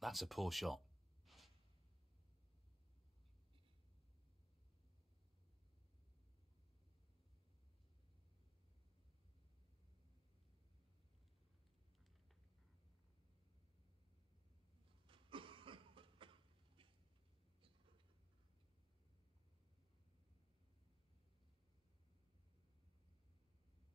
That's a poor shot.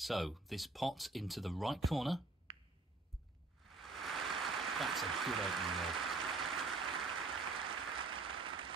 So this pot into the right corner. That's a good opening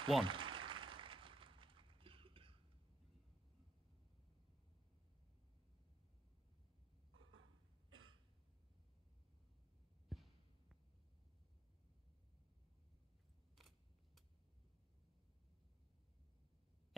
there. One.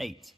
Eight.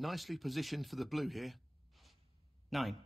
Nicely positioned for the blue here. Nine.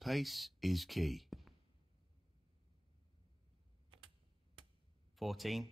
Pace is key. 14.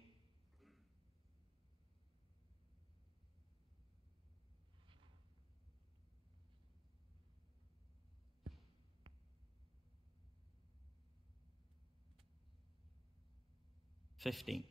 Fifteen.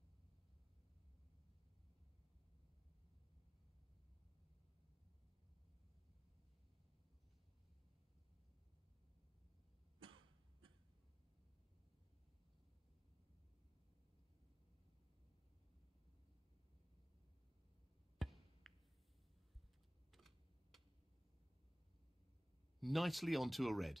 Nicely onto a red.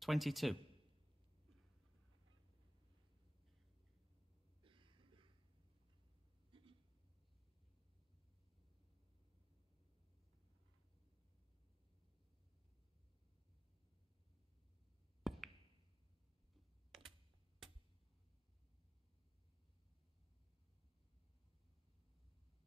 Twenty-two.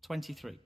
Twenty-three.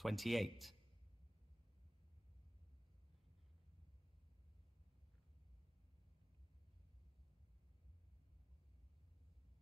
Twenty-eight.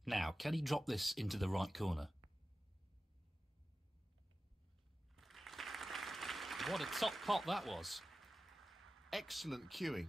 Now, can he drop this into the right corner? What a top pot that was. Excellent cueing.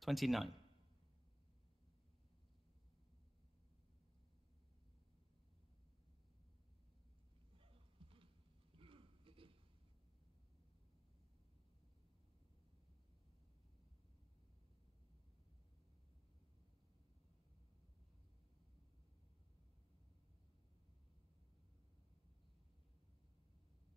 Twenty-nine.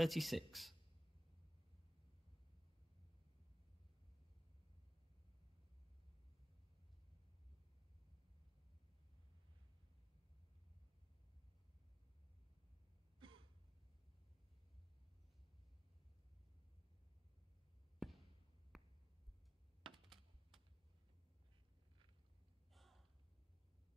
36.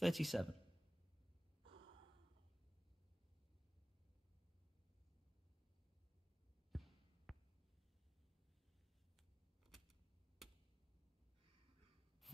Thirty-seven.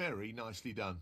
Very nicely done.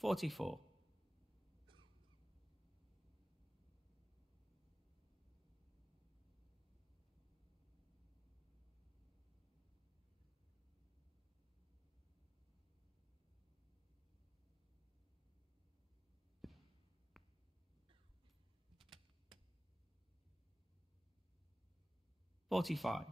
44. Forty-five.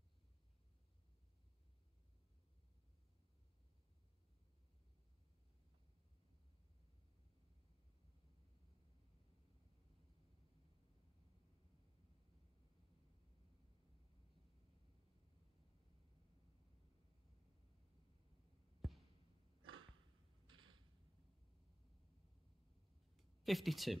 Fifty-two.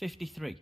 Fifty-three.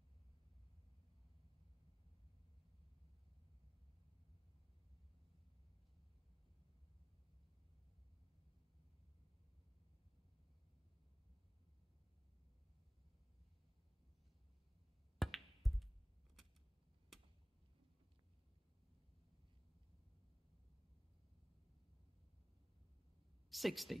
Sixty.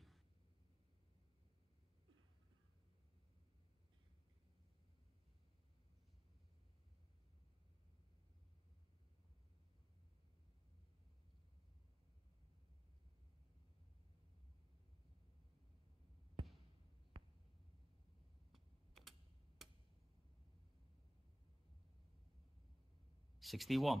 Sixty-one.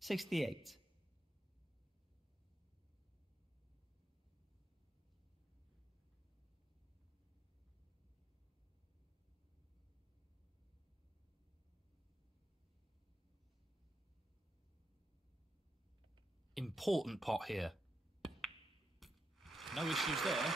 Sixty-eight. Important pot here. No issues there.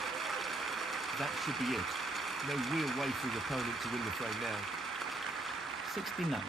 That should be it. No real way for his opponent to win the frame now. Sixty-nine.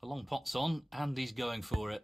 The long pot's on, and he's going for it.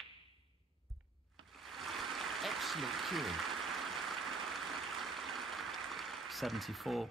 Cueing. Seventy-four.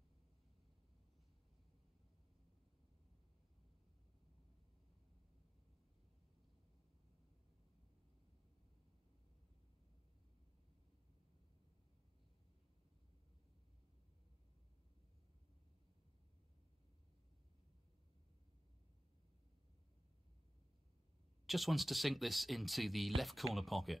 Just wants to sink this into the left corner pocket.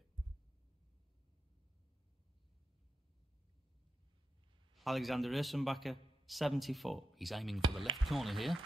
Alexander Ursenbacher, 74. He's aiming for the left corner here.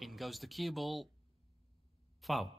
In goes the cue ball. Foul.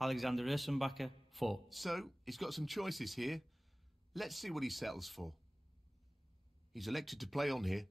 Alexander Ursenbacher, 4. So, he's got some choices here. Let's see what he settles for. He's elected to play on here.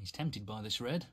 He's tempted by this red.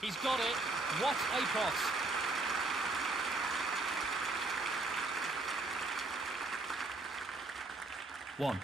He's got it. What a pot. One.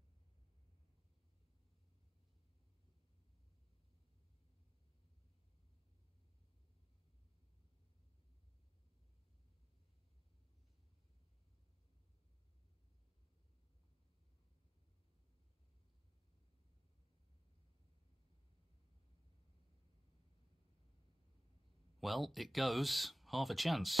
Well, it goes. Half a chance.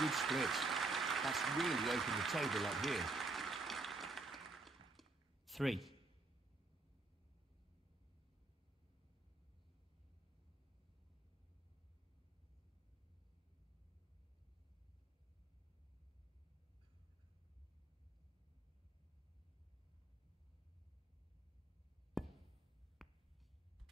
Good split. That's really opened the table up here. Three.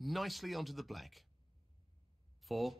Nicely onto the black. Four.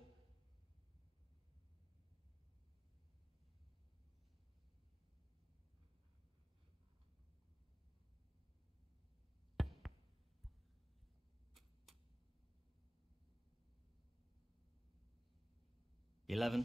Eleven.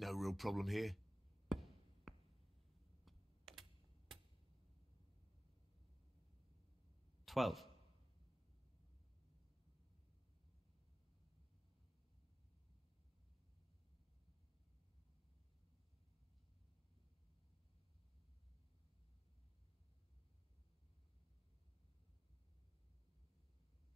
No real problem here. Twelve.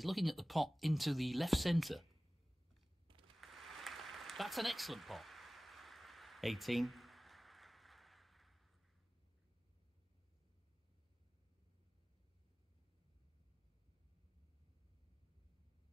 He's looking at the pot into the left centre. That's an excellent pot. Eighteen.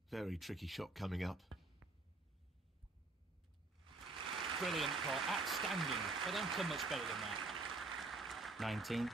Very tricky shot coming up. Brilliant pot. Outstanding. They don't come much better than that. Nineteen.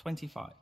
Twenty-five.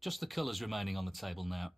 Just the colours remaining on the table now.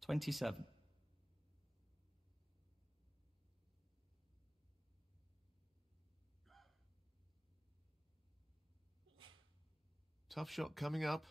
Twenty-seven. Tough shot coming up.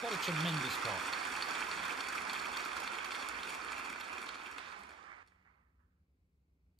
What a tremendous pot.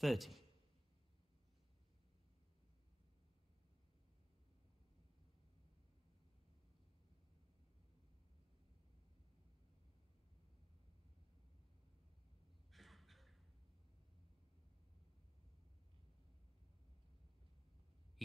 Thirty.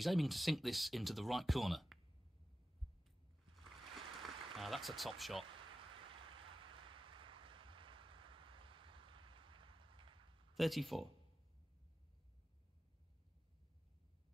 He's aiming to sink this into the right corner. Now that's a top shot. 34.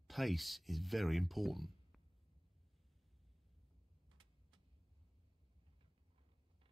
Pace is very important.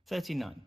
Thirty-nine.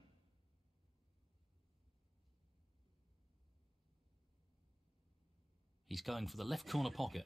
He's going for the left corner pocket.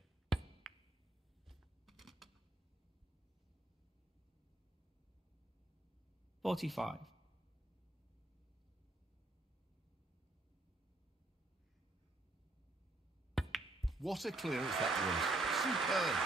Forty-five. What a clearance that was. Superb.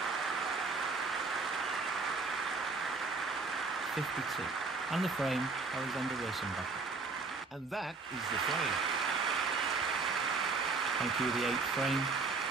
Fifty-two. And the frame, Alexander Ursenbacher. And that is the frame. Thank you, the eighth frame,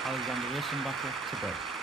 Alexander Ursenbacher to break.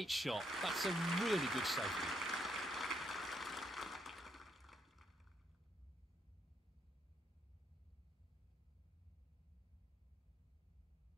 Great shot. That's a really good safety.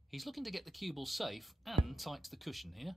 He's looking to get the cue ball safe and tight to the cushion here.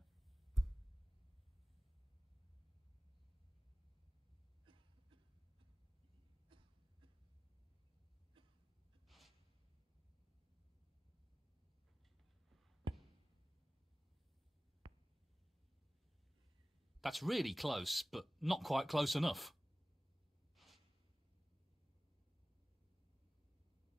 That's really close, but not quite close enough.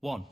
One.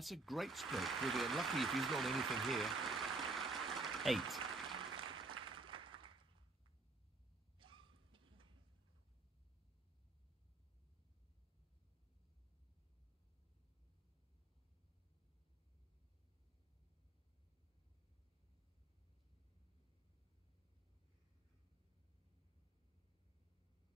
That's a great stroke. Be unlucky if he's got anything here. Eight.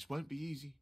This won't be easy.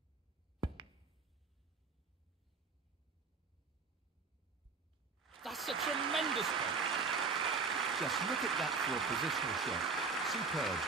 That's a tremendous one. Just look at that for a positional shot. Superb.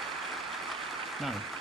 No,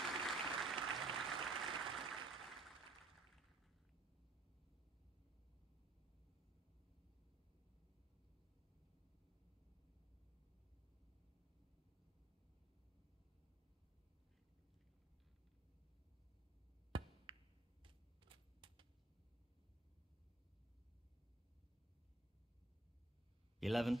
11.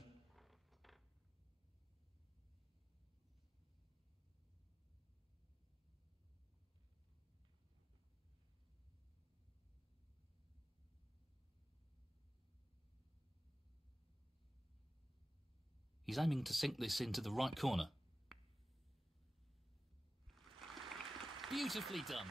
He's aiming to sink this into the right corner. Beautifully done.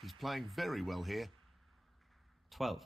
He's playing very well here. 12.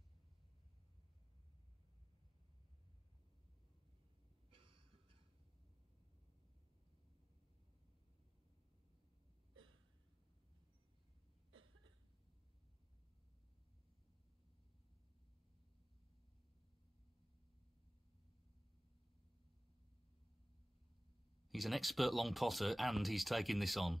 He's an expert long potter and he's taking this on.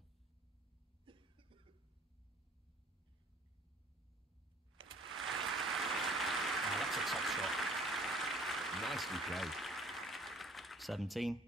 Now that's a top shot. Okay. 17.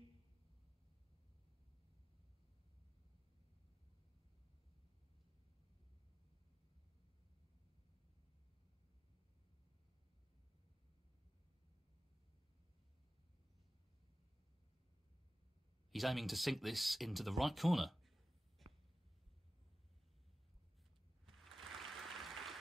He's aiming to sink this into the right corner.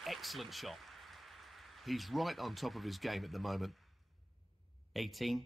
Excellent shot. He's right on top of his game at the moment. 18.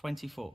Twenty-four.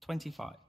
Twenty-five.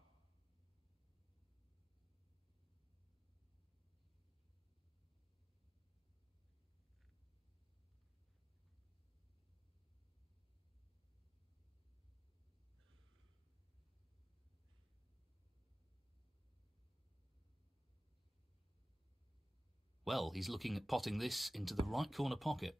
Well, he's looking at potting this into the right corner pocket.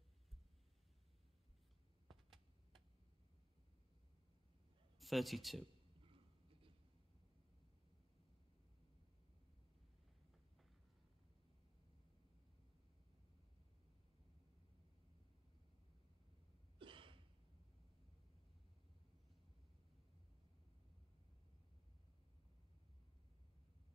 Thirty-two.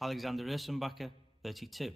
Alexander Ursenbacher, 32.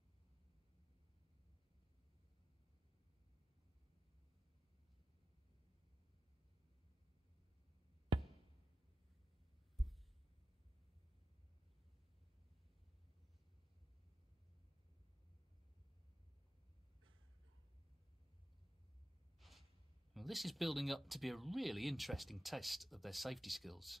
This is building up to be a really interesting test of their safety skills.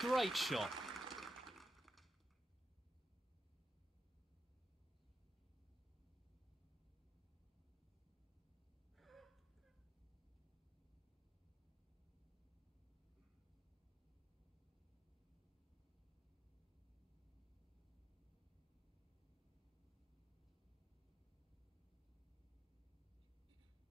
Great shot.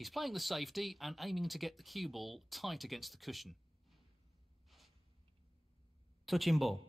He's playing the safety and aiming to get the cue ball tight against the cushion. Touching ball.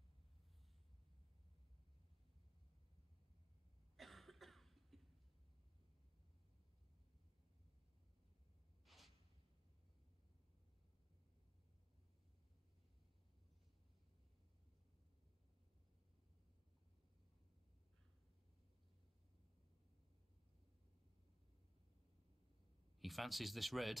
He fancies this red.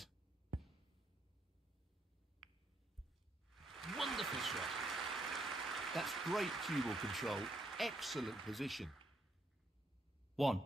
Wonderful shot. That's great cue ball control. Excellent position. One.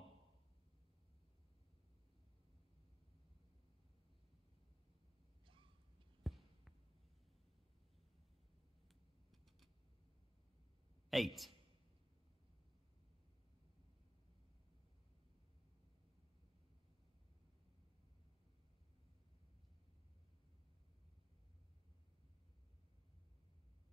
Eight.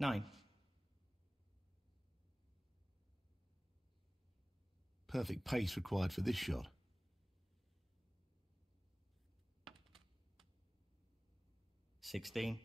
Nine. Perfect pace required for this shot. Sixteen.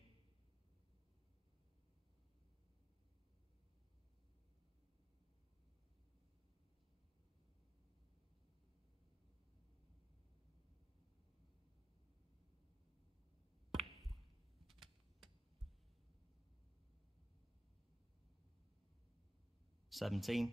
Seventeen.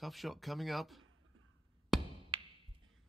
Tough shot coming up.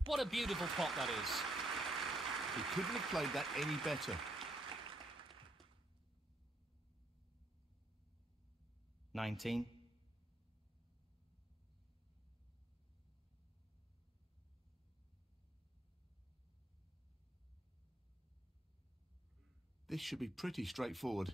What a beautiful pot that is. He couldn't have played that any better. Nineteen. This should be pretty straightforward.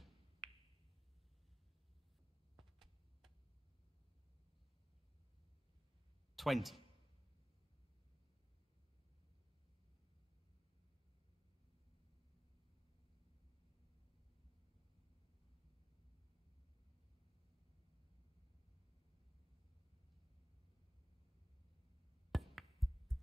Twenty.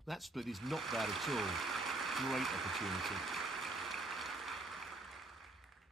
That split is not bad at all. Great opportunity.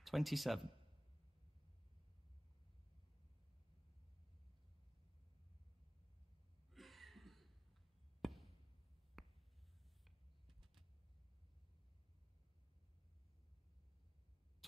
Twenty-seven.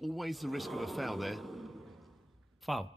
always the risk of a foul there. Foul.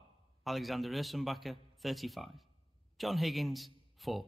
Alexander Ursenbacher, 35. John Higgins, 4.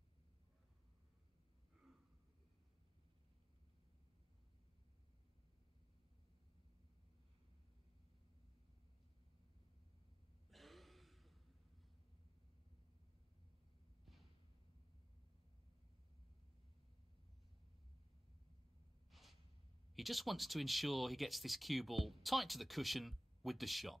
He just wants to ensure he gets this cue ball tight to the cushion with the shot.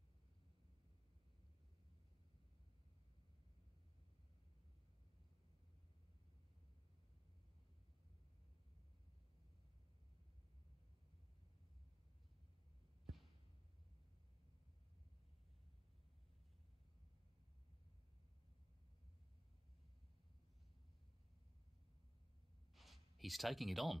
He's taking it on.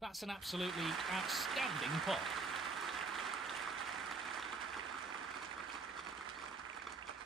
That's an absolutely outstanding pot.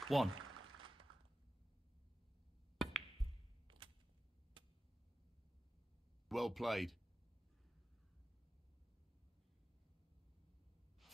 One. Well played.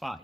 Five.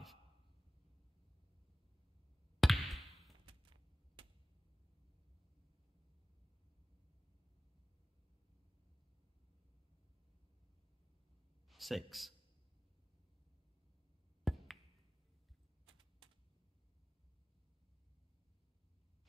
Six.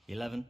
Eleven.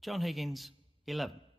John Higgins, 11.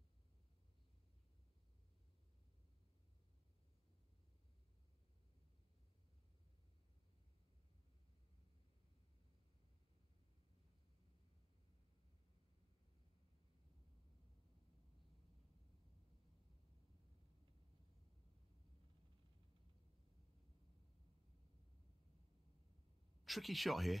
Tricky shot here.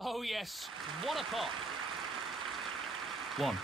Oh, yes. What a pot. One.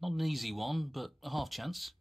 Not an easy one, but a half chance.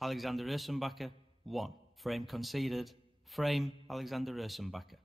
Alexander Ursenbacher, 1. Frame conceded. Frame, Alexander Ursenbacher.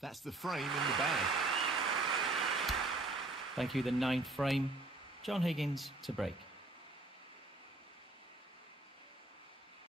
That's the frame in the bag. Thank you, the ninth frame. John Higgins to break.